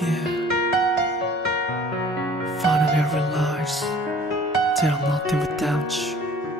Yeah. Finally realized that I'm nothing without you.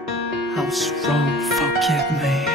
I was wrong, forgive me.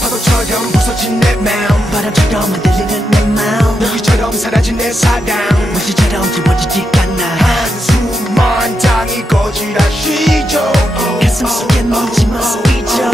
파도처럼 부서진 내 마음 바람처럼 흔들리는 내 마음 여기처럼 사라진 내 사랑. 무시처럼 지워지지 않아. 한숨만 당이 거지라시죠. 가슴 속에 묻지마 스피죠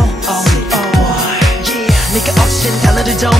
네가 없인 단어를 좀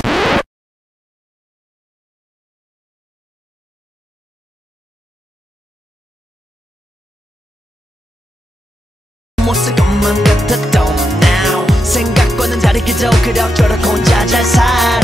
못쓸 것만 같았던 now 생각과는 다르게도 그럭저럭 혼자 잘 살아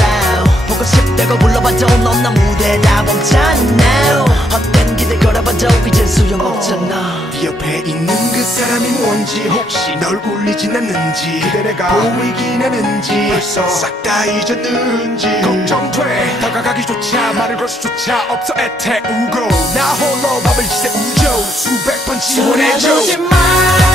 보고 싶다고 불러봐도 넌나 무대다 멈잖아 헛된 기대 걸어봐도 이젠 소용없잖아. 네 옆에 있는 그 사람이 뭔지 혹시 널 울리진 않는지 그대가 보이긴 하는지 벌써 싹 다 잊었는지 걱정돼. 다가가기조차 말을 걸 수조차 없어. 애태우고 나 홀로 밥을 지새우죠 수백 번 지원해줘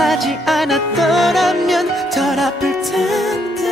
만나지 않았더라면 덜 아플 텐데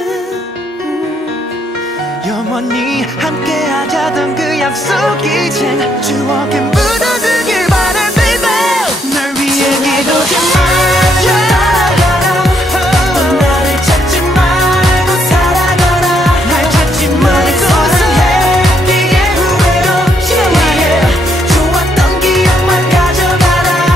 음. 영원히 함께 하자던 그 약속 이 젠 추억에 묻어두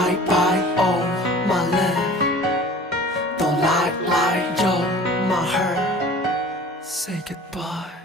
Goodbye, bye, oh, my love. Don't lie, lie, yo, my heart. Say goodbye.